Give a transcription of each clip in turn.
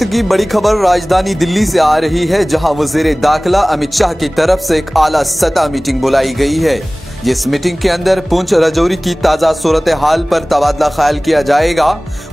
वक्त की बड़ी खबर राजधानी दिल्ली से आ रही है, जहाँ वज़ीर दाखिला अमित शाह की तरफ़ से एक आला सतह मीटिंग बुलाई गई है। जिस मीटिंग के अंदर पुंछ रजौरी की ताज़ा सूरत हाल पर तबादला ख्याल किया जाएगा,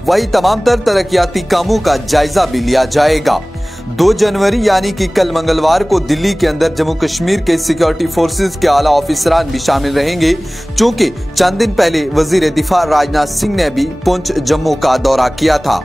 वही तमाम तर तरक्याती कामों का जायजा भी लिया जाएगा। दो जनवरी यानी कि कल मंगलवार को दिल्ली के अंदर जम्मू कश्मीर के सिक्योरिटी फोर्सेस के आला ऑफिसरान भी शामिल रहेंगे, चूँकि चंद दिन पहले वज़ीर दिफा राजनाथ सिंह ने भी पुंछ जम्मू का दौरा किया था।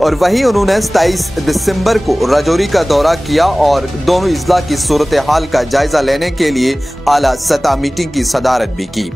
और वहीं उन्होंने 27 दिसंबर को राजौरी का दौरा किया और दोनों इजला की सूरत हाल का जायजा लेने के लिए आला सतह मीटिंग की सदारत भी की।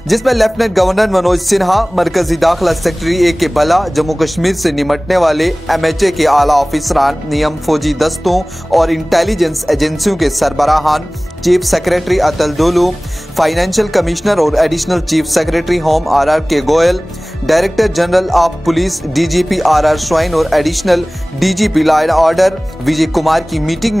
जिसमें लेफ्टिनेंट गवर्नर मनोज सिन्हा, मरकजी दाखिला सेक्रेटरी ए के बला जम्मू कश्मीर से निमटने वाले एमएचए के आला ऑफिसरान नियम फौजी दस्तों और इंटेलिजेंस एजेंसियों के सरबराहान। Chief secretary Atal Dulloo financial commissioner और additional chief secretary home R R K Goyal, director general of police DGP R R Swain और additional DGP law order, Vijay Kumar की मीटिंग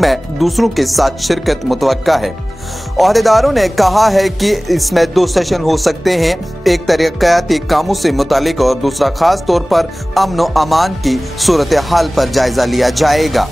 में दूसरों के साथ शिरकत मुतव है। अहदेदारों ने कहा है कि इसमें दो सेशन हो सकते हैं, एक तरक्याती कामों से मुतालिक और दूसरा खास तौर पर अमन अमान की सूरत हाल पर जायजा लिया जाएगा।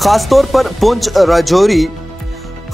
खासतौर पर पुंछ रजौरी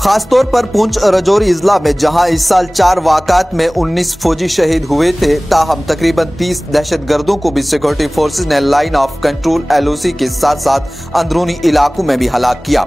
खासतौर पर पुंछ रजौरी इजला में, जहाँ इस साल चार वाकत में 19 फौजी शहीद हुए थे, ताहम तकरीबन 30 दहशत गर्दों को भी सिक्योरिटी फोर्सेज ने लाइन ऑफ़ कंट्रोल एलओसी के साथ साथ अंदरूनी इलाकों में भी हलाक किया।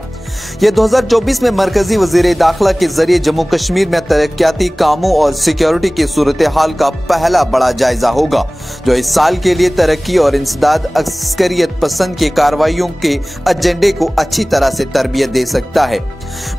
ये 2024 में मरकजी वज़ीर दाखिला के ज़रिए जम्मू कश्मीर में तरक्याती कामों और सिक्योरिटी की सूरत हाल का पहला बड़ा जायजा होगा, जो इस साल के लिए तरक्की और इंसदाद अक्सरियत पसंद की कार्रवाइयों के एजेंडे को अच्छी तरह से तरबियत दे सकता है।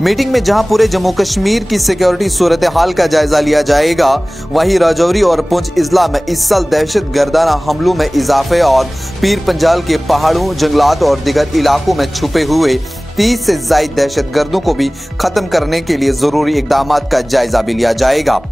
मीटिंग में जहाँ पूरे जम्मू कश्मीर की सिक्योरिटी सूरत हाल का जायजा लिया जाएगा, वहीं राजौरी और पुंछ इजला में इस साल दहशत गर्दाना हमलों में इजाफे और पीर पंजाल के पहाड़ों, जंगलात और दिगर इलाकों में छुपे हुए तीस से जायद दहशत गर्दों को भी खत्म करने के लिए ज़रूरी इकदाम का जायजा भी लिया जाएगा।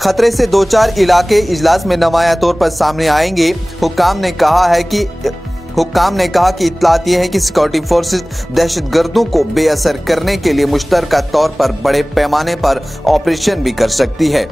खतरे से दो चार इलाके इजलास में नुमाया तौर पर सामने आएँगे। हुकाम ने कहा है कि हुकाम ने कहा कि इतलात यह है कि सिक्योरिटी फोर्सेज दहशत गर्दों को बेअसर करने के लिए मुश्तर तौर पर बड़े पैमाने पर ऑपरेशन भी कर सकती है।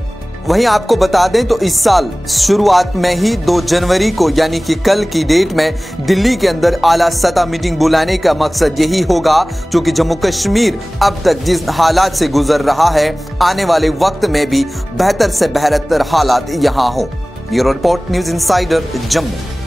वहीं आपको बता दें तो इस साल शुरुआत में ही 2 जनवरी को, यानी कि कल की डेट में, दिल्ली के अंदर आला सतह मीटिंग बुलाने का मकसद यही होगा क्योंकि जम्मू कश्मीर अब तक जिस हालात से गुजर रहा है, आने वाले वक्त में भी बेहतर से बेहतर हालात यहाँ हो। Bureau report, news insider Jammu.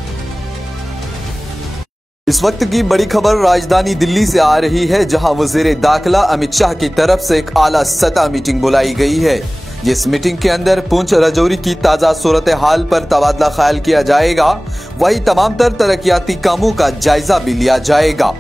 इस वक्त की बड़ी खबर राजधानी दिल्ली से आ रही है, जहाँ वज़ीर दाखिला अमित शाह की तरफ़ से एक आला सतह मीटिंग बुलाई गई है। जिस मीटिंग के अंदर पुंछ रजौरी की ताज़ा सूरत हाल पर तबादला ख्याल किया जाएगा, वही तमाम तर तरक्याती कामों का जायजा भी लिया जाएगा।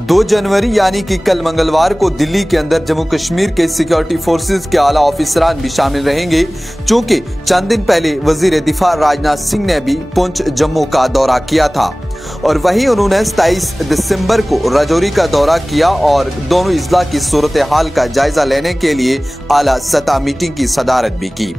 दो जनवरी यानी कि कल मंगलवार को दिल्ली के अंदर जम्मू कश्मीर के सिक्योरिटी फोर्सेस के आला ऑफिसरान भी शामिल रहेंगे, चूँकि चंद दिन पहले वज़ीर दिफा राजनाथ सिंह ने भी पुंछ जम्मू का दौरा किया था। और वहीं उन्होंने 27 दिसंबर को राजौरी का दौरा किया और दोनों इजला की सूरत हाल का जायजा लेने के लिए आला सतह मीटिंग की सदारत भी की।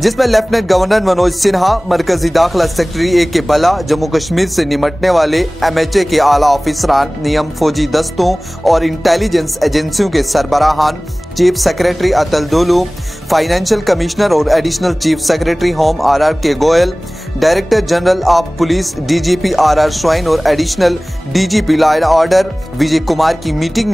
जिसमें लेफ्टिनेंट गवर्नर मनोज सिन्हा, मरकजी दाखिला सेक्रेटरी ए के बला जम्मू कश्मीर से निमटने वाले एमएचए के आला ऑफिसरान, नियम फौजी दस्तों और इंटेलिजेंस एजेंसियों के सरबराहान, chief secretary Atal Dulloo financial commissioner और additional chief secretary home R R K Goyal, director general of police DGP R R Swain और additional DGP law order Vijay Kumar की मीटिंग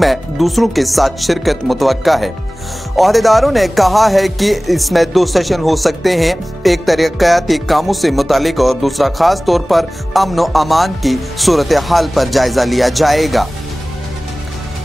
में दूसरों के साथ शिरकत मुतव है। अहदेदारों ने कहा है कि इसमें दो सेशन हो सकते हैं, एक तरक्याती कामों से मुतालिक और दूसरा खास तौर पर अमन अमान की सूरत हाल पर जायजा लिया जाएगा।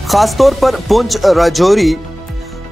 खासतौर पर पुंछ रजौरी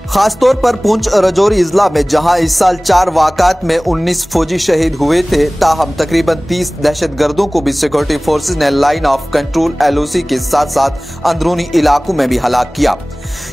खासतौर पर पुंछ रजौरी इजला में, जहाँ इस साल चार वाकत में 19 फौजी शहीद हुए थे, ताहम तकरीबन 30 दहशत गर्दों को भी सिक्योरिटी फोर्सेज ने लाइन ऑफ़ कंट्रोल एलओसी के साथ साथ अंदरूनी इलाकों में भी हलाक किया।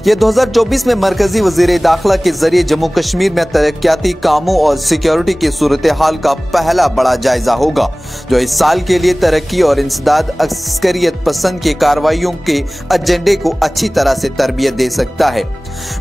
ये 2024 में मरकजी वज़ीर दाखिला के ज़रिए जम्मू कश्मीर में तरक्याती कामों और सिक्योरिटी की सूरत हाल का पहला बड़ा जायजा होगा, जो इस साल के लिए तरक्की और इंसदाद अस्करियत पसंद की कार्रवाइयों के एजेंडे को अच्छी तरह से तरबियत दे सकता है।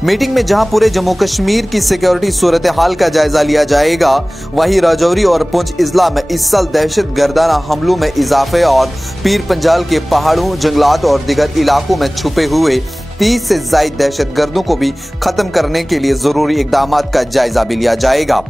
मीटिंग में जहाँ पूरे जम्मू कश्मीर की सिक्योरिटी सूरत हाल का जायजा लिया जाएगा, वहीं राजौरी और पुंछ इजला में इस साल दहशत गर्दाना हमलों में इजाफे और पीर पंजाल के पहाड़ों, जंगलात और दिगर इलाकों में छुपे हुए तीस से जायद दहशत गर्दों को भी खत्म करने के लिए ज़रूरी इकदाम का जायजा भी लिया जाएगा।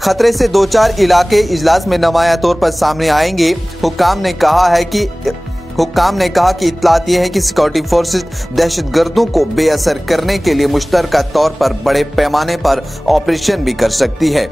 खतरे से दो चार इलाके इजलास में नुमाया तौर पर सामने आएँगे। हुकाम ने कहा है कि हुक्काम ने कहा कि इतलात यह है कि सिक्योरिटी फोर्सेज दहशत गर्दों को बेअसर करने के लिए मुश्तर तौर पर बड़े पैमाने पर ऑपरेशन भी कर सकती है।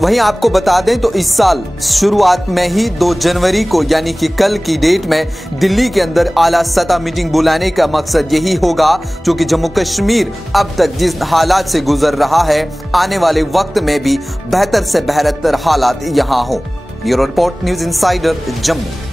वहीं आपको बता दें तो इस साल शुरुआत में ही 2 जनवरी को, यानी कि कल की डेट में, दिल्ली के अंदर आला सतह मीटिंग बुलाने का मकसद यही होगा क्योंकि जम्मू कश्मीर अब तक जिस हालात से गुजर रहा है, आने वाले वक्त में भी बेहतर से बेहतर हालात यहाँ हो। Bureau report, news insider Jammu.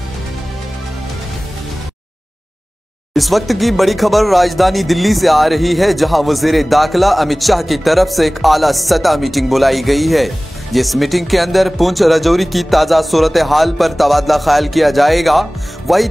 इस वक्त की बड़ी खबर राजधानी दिल्ली से आ रही है, जहाँ वज़ीर दाखिला अमित शाह की तरफ़ से एक आला सतह मीटिंग बुलाई गई है। जिस मीटिंग के अंदर पुंछ रजौरी की ताज़ा सूरत हाल पर तबादला ख्याल किया जाएगा, वही